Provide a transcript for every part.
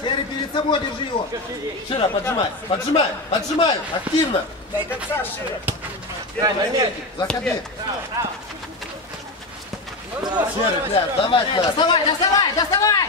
Серый перед собой держи его. Широ, поджимай, поджимай, поджимай, активно. Дай конца шире. Заходи. Серый, бля, давай туда. Доставай, доставай, доставай!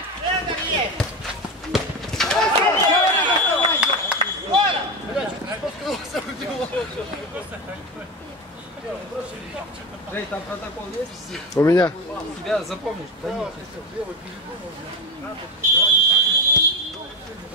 Жень, там протокол есть? У меня. Тебя запомнишь?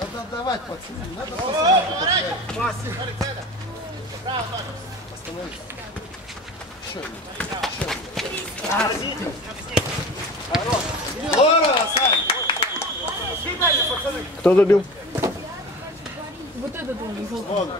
Надо отдавать, пацаны, надо пацаны. Остановись. Еще, еще. Здорово, Сань. Кто добил? Вот этот он Вон,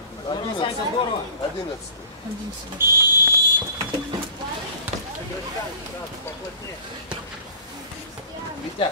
одиннадцатый. Одиннадцатый. Витя.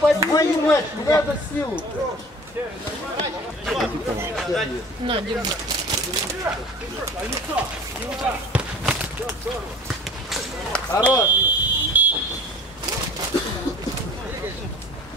Просто поднимай мяч, не надо силу. На, держи. Хорош.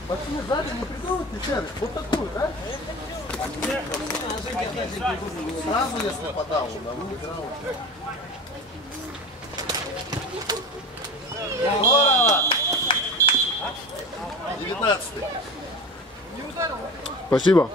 Почему сзади не придумывать сервис? Вот такую, да? Сразу, если подал, да, ну играл. Спасибо.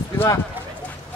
Спина.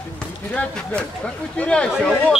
Не теряйте, блядь. Как вы теряете, алло?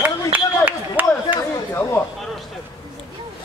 Как вы теряете? Двое стоите, алло.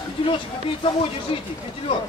Пятелечек, вы перед собой держите, пятелек.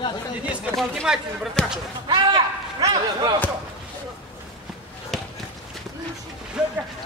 Внимательно, братан.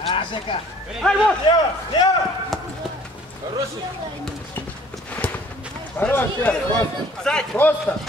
А, Жека. Хорош, Серый, просто. Просто.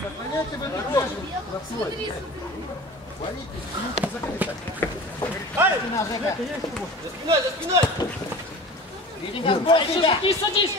Сохраняйте в этой коже штрафной. Валите, не Жека. За спиной, за спиной. Садись, садись!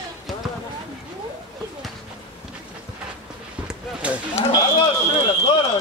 Хорош, Широ, здорово?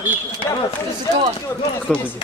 Кто забил?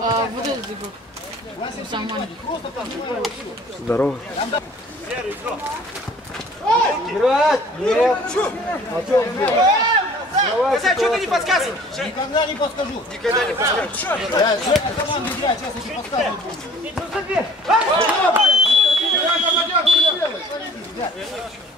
А, вот этот игрок. Самый маленький. Здорово. Играть! Нет! А что он делает? Коза, что ты не подсказываешь? Никогда не подскажу. Никогда не подскажу. Я, Жека, Команда играет, сейчас тебе подсказывать буду.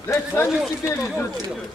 Блядь, сами себе везет делать.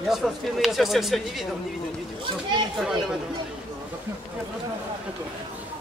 Я со спины все, все, все, не видел, не видел, не видел. Со спины давай, давай, давай.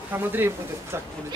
Там Андрей будет так будет.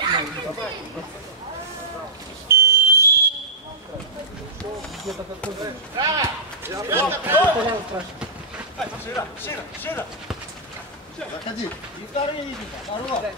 Заходи. И вторые видите. Здорово.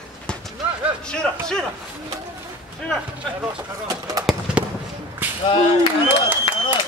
Широ, широ. Широ. Хорош, хорош. Так, хорош, хорош.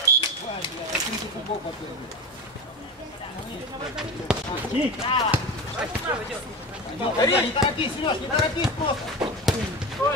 Гори, не торопись, Сереж, не торопись просто.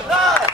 Да!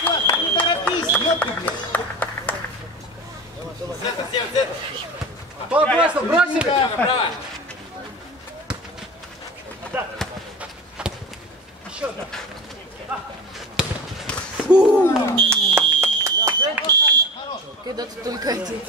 Сереж, ну не торопись, ёпта, блядь. Кто бросил? Бросили? Когда ты только один.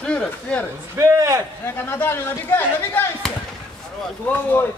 Широ, серый. Жека, на дальнюю набегай, набегай все. Угловой.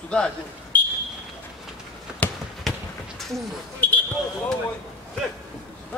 Сюда один. Сюда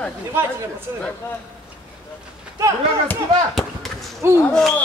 один. Внимательно, пацаны. Серега, спина. Давай,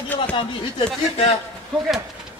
пойдет, не проходила там, Вить. Витя, тихо.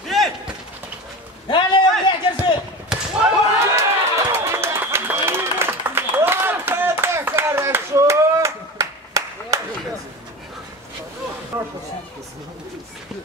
Бей! Далее, блядь, держи! Вот это хорошо!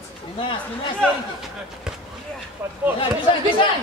Спина, спина, Сеньки. Бежать, бежать, бежать!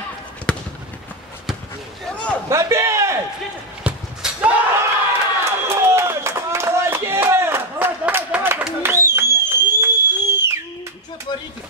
Забей! Хорош! Молодец! Давай, давай, давай, давай! Вы что творите?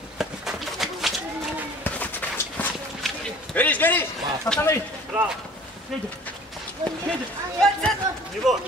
Горись, горись! Останови! Его!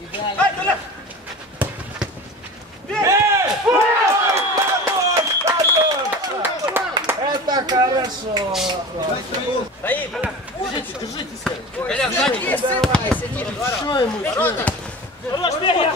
Играй. Ай, туда! Бей! Хорош, хорош! Это хорошо! Стои, Коля! Держите, держите, Сергей. Коля, сзади! Что ему делать? Хорош, Петя!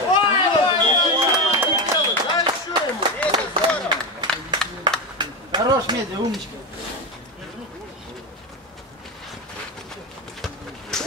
Дай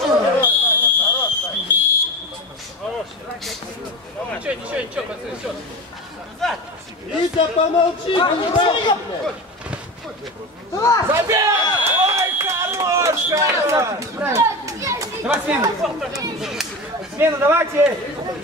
еще ему. Хорош, Медя, умничка. Витя, помолчи, играй, блядь. Забей! Ой, хорош! Давай смену. Смену давайте.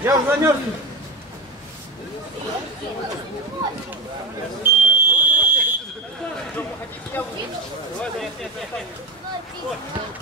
Я уже замерз.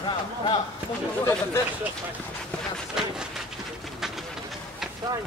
Серый,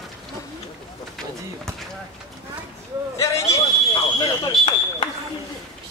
иди!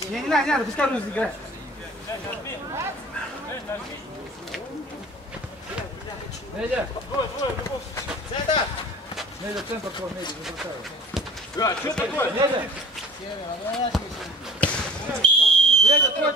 Не, не надо, не надо, пускай Русь играет. Медя. Центр! Медя, центр твой, Медя, не бросай. А, что такое? Медя. Федя, твой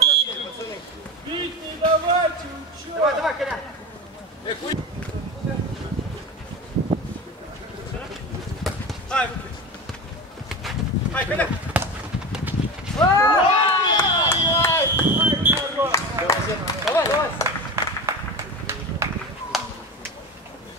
Бить не давайте, учё! Давай, давай, Коля! Эй, кури! Ай, Ай, Коля! Давай, давай!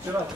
Вчера,